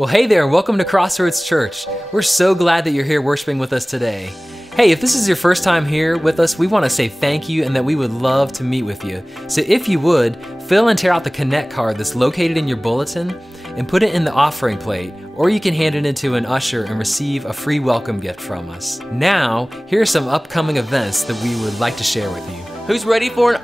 Well, hey there, and welcome to Crossroads Church. We're so glad that you're here worshiping with us today. Hey, if this is your first time here with us, we want to say thank you and that we would love to meet with you. So if you would, fill and tear out the Connect card that's located in your bulletin and put it in the offering plate, or you can hand it into an usher and receive a free welcome gift from us. Now, here are some upcoming events that we would like to share with you. Who's ready for an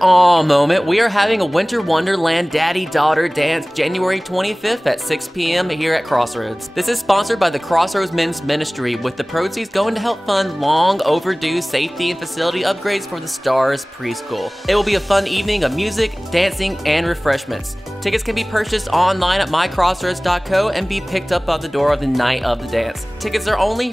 aw moment? We are having a Winter Wonderland Daddy Daughter Dance January 25th at 6 p.m. here at Crossroads. This is sponsored by the Crossroads Men's Ministry, with the proceeds going to help fund long overdue safety and facility upgrades for the Stars Preschool. It will be a fun evening of music, dancing, and refreshments. Tickets can be purchased online at mycrossroads.co and be picked up at the door of the night of the dance. Tickets are only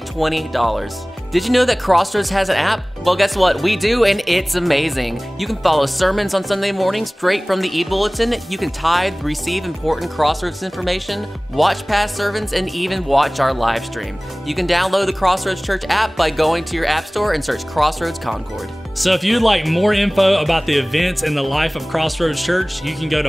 $20. Did you know that Crossroads has an app? Well, guess what? We do, and it's amazing. You can follow sermons on Sunday morning straight from the e-bulletin. You can tithe, receive important Crossroads information, watch past sermons, and even watch our live stream. You can download the Crossroads Church app by going to your app store and search Crossroads Concord. So if you'd like more info about the events and the life of Crossroads Church, you can go to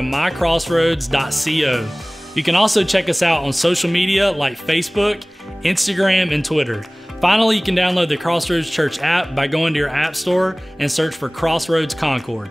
mycrossroads.co. You can also check us out on social media like Facebook, Instagram, and Twitter. Finally, you can download the Crossroads Church app by going to your app store and search for Crossroads Concord.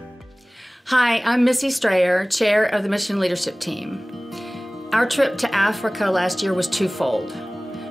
Hi, I'm Missy Strayer, Chair of the Mission Leadership Team. Our trip to Africa last year was twofold.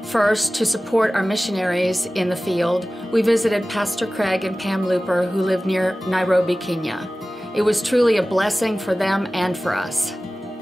First, to support our missionaries in the field, we visited Pastor Craig and Pam Looper, who live near Nairobi, Kenya. It was truly a blessing for them and for us.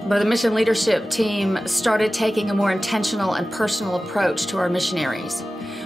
But the mission leadership team started taking a more intentional and personal approach to our missionaries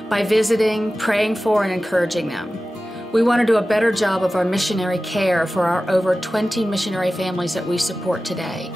by visiting, praying for, and encouraging them. We want to do a better job of our missionary care for our over 20 missionary families that we support today.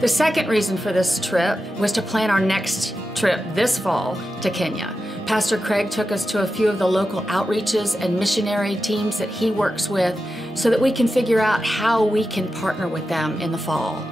The second reason for this trip was to plan our next trip this fall to Kenya. Pastor Craig took us to a few of the local outreaches and missionary teams that he works with so that we can figure out how we can partner with them in the fall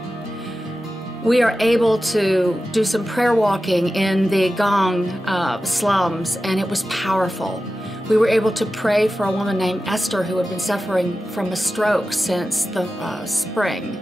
we are able to do some prayer walking in the Ngong uh, slums, and it was powerful. We were able to pray for a woman named Esther who had been suffering from a stroke since the uh, spring.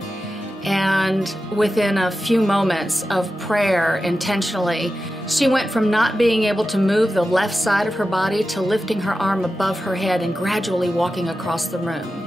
And within a few moments of prayer intentionally, she went from not being able to move the left side of her body to lifting her arm above her head and gradually walking across the room.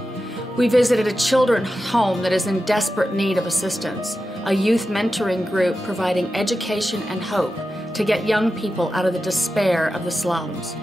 We visited a children's home that is in desperate need of assistance a youth mentoring group providing education and hope to get young people out of the despair of the slums.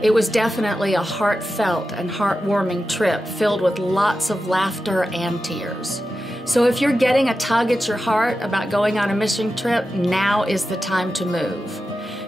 It was definitely a heartfelt and heartwarming trip filled with lots of laughter and tears. So if you're getting a tug at your heart about going on a mission trip, now is the time to move.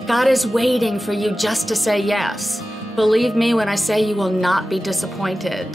God is waiting for you just to say yes. Believe me when I say you will not be disappointed.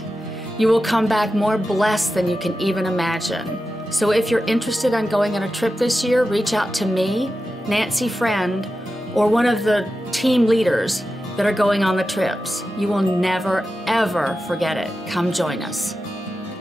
You will come back more blessed than you can even imagine. So if you're interested in going on a trip this year, reach out to me, Nancy Friend, or one of the team leaders that are going on the trips. You will never, ever forget it. Come join us.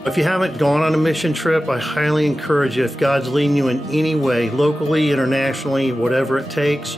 If you haven't gone on a mission trip, I highly encourage you, if God's leading you in any way, locally, internationally, whatever it takes,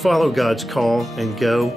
follow God's call and go.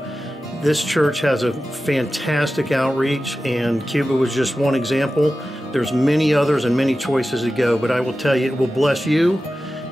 This church has a fantastic outreach, and Cuba was just one example. There's many others and many choices to go, but I will tell you, it will bless you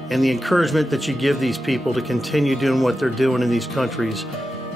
and the encouragement that you give these people to continue doing what they're doing in these countries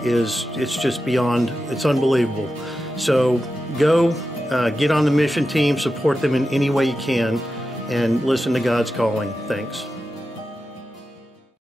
is it's just beyond it's unbelievable. So go uh, get on the mission team support them in any way you can and listen to god's calling. Thanks